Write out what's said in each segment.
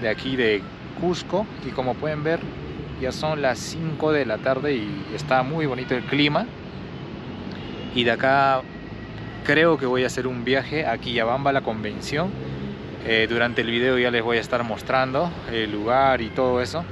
de aquí de Cusco y como pueden ver ya son las 5 de la tarde y está muy bonito el clima. Y de acá creo que voy a hacer un viaje a Quillabamba, la convención. Eh, durante el video ya les voy a estar mostrando el lugar y todo eso.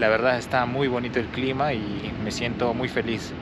La verdad está muy bonito el clima y me siento muy feliz.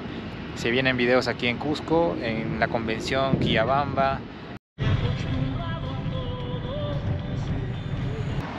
Se vienen videos aquí en Cusco en la convención Quillabamba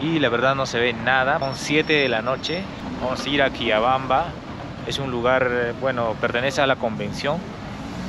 y la verdad no se ve nada. Son 7 de la noche. Vamos a ir a Quillabamba es un lugar bueno pertenece a la convención.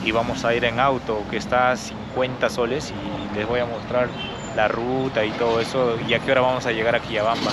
Y vamos a ir en auto que está a 50 soles. Y les voy a mostrar la ruta y todo eso. Y a qué hora vamos a llegar a Quillabamba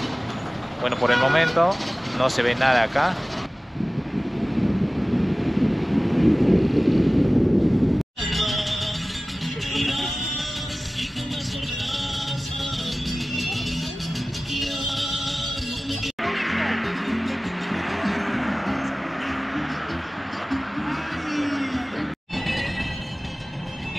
bueno por el momento no se ve nada acá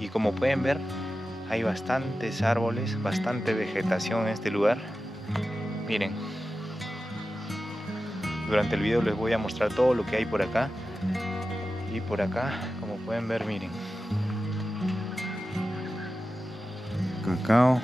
y como pueden ver hay bastantes árboles, bastante vegetación en este lugar. Miren durante el video les voy a mostrar todo lo que hay por acá. Y por acá como pueden ver miren. Cacao.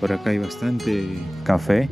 Por acá hay bastante café.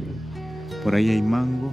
Por ahí hay mango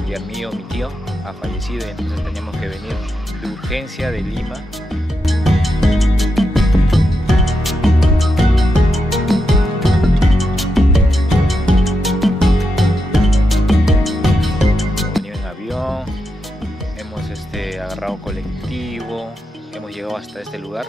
familiar mío, mi tío, ha fallecido y entonces teníamos que venir de urgencia de Lima. Hemos venido en avión, hemos este, agarrado colectivo, hemos llegado hasta este lugar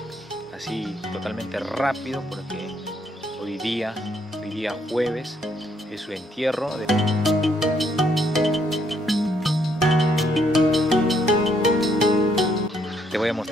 así totalmente rápido porque hoy día, hoy día jueves, es su entierro. de-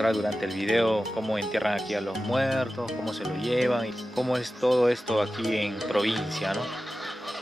durante el video cómo entierran aquí a los muertos, cómo se lo llevan y cómo es todo esto aquí en provincia, ¿no?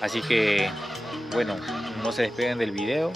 Así que, bueno, no se despeguen del video,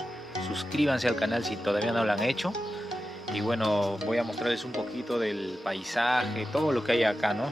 suscríbanse al canal si todavía no lo han hecho. Y bueno voy a mostrarles un poquito del paisaje todo lo que hay acá no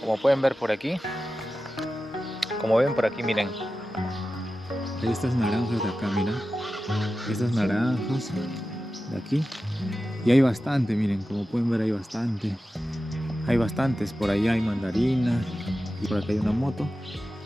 como pueden ver por aquí como ven por aquí miren. Estas naranjas de acá mira. Estas naranjas aquí y hay bastante miren como pueden ver hay bastante hay bastantes por allá hay mandarinas y por acá hay una moto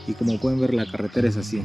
y como pueden ver la carretera es así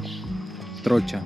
trocha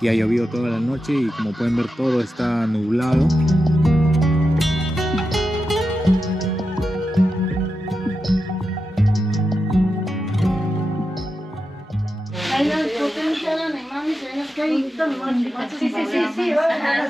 y ha llovido toda la noche y como pueden ver todo está nublado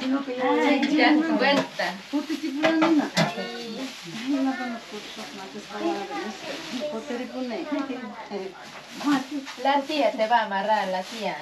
Ya, vuelta. La tía te va a amarrar, la tía.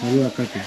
Saluda Katy.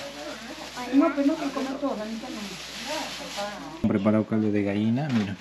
Han preparado caldo de gallina, mira.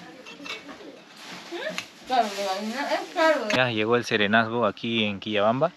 Claro, es. Ya llegó el serenazgo aquí en Quillabamba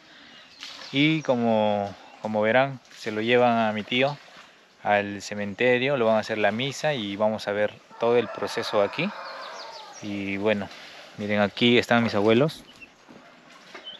y como, como verán se lo llevan a mi tío al cementerio, lo van a hacer la misa y vamos a ver todo el proceso aquí. Y bueno, miren aquí están mis abuelos.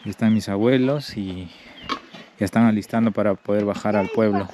Aquí están mis abuelos y ya están alistando para poder bajar al pueblo.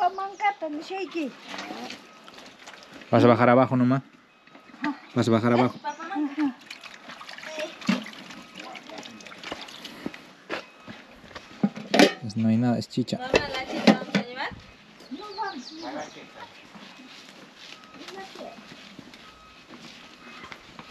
¿Vas a bajar abajo nomás? ¿Vas a bajar abajo? Pues no hay nada, es chicha. ¿Mamá, la chicha vamos a llevar?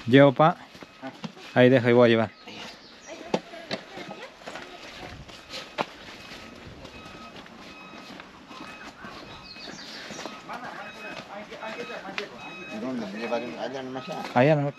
Llevo pa. Ahí deja y voy a llevar. Allá no.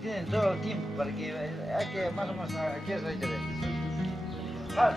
Tienen todo el tiempo para que hay que más o menos aquí es ver. Vale.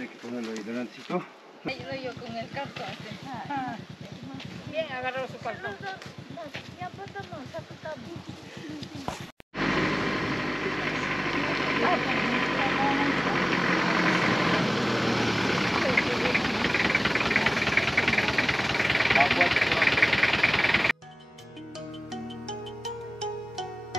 Hay que ponerlo ahí delantito. Ayudo yo con el cartón. Bien, agarró su cartón.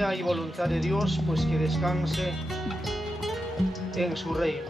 Y voluntad de Dios, pues que descanse en su reino.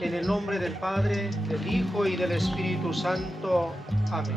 En el nombre del Padre, del Hijo y del Espíritu Santo. Amén.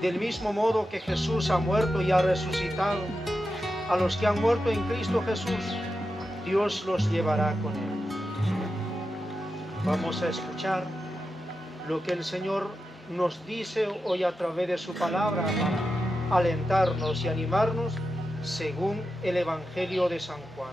Del mismo modo que Jesús ha muerto y ha resucitado, a los que han muerto en Cristo Jesús, Dios los llevará con él. Vamos a escuchar lo que el Señor nos dice hoy a través de su palabra para alentarnos y animarnos según el Evangelio de San Juan.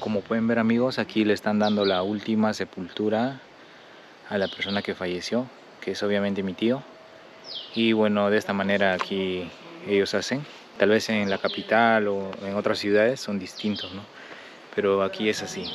Como pueden ver amigos, aquí le están dando la última sepultura a la persona que falleció, que es obviamente mi tío. Y bueno, de esta manera aquí ellos hacen. Tal vez en la capital o en otras ciudades son distintos, ¿no? Pero aquí es así.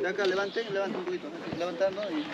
De acá levanten, levanten un poquito. Levantando y...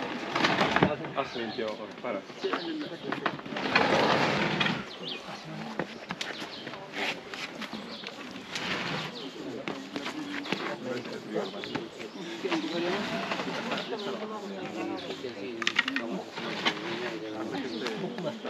Haz el tío, para. Sí,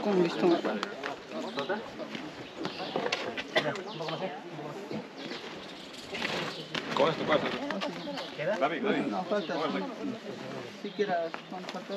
Con listón. Con esto David. No, falta. Si quieras, cuando falta.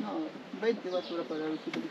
No, 20 va a sobrar para el super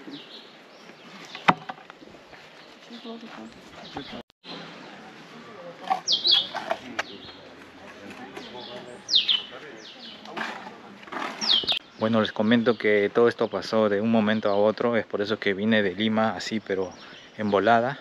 Bueno, les comento que todo esto pasó de un momento a otro, es por eso que vine de Lima así, pero en volada.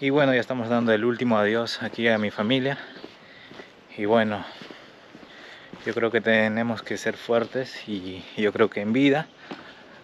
Y bueno, ya estamos dando el último adiós aquí a mi familia. Y bueno, yo creo que tenemos que ser fuertes y yo creo que en vida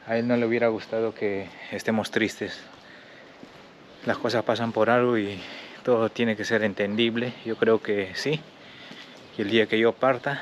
a él no le hubiera gustado que estemos tristes. Las cosas pasan por algo y todo tiene que ser entendible. Yo creo que sí. Y el día que yo parta,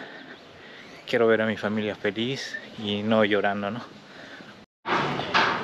quiero ver a mi familia feliz y no llorando, ¿no?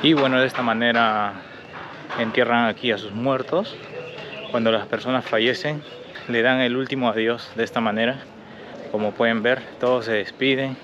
Y bueno, de esta manera entierran aquí a sus muertos. Cuando las personas fallecen, le dan el último adiós de esta manera. Como pueden ver, todos se despiden.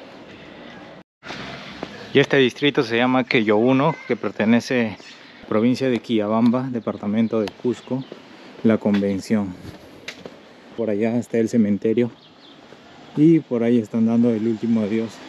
Y este distrito se llama Queyo 1, que pertenece a la provincia de Quillabamba, departamento de Cusco, la convención. Por allá está el cementerio y por ahí están dando el último adiós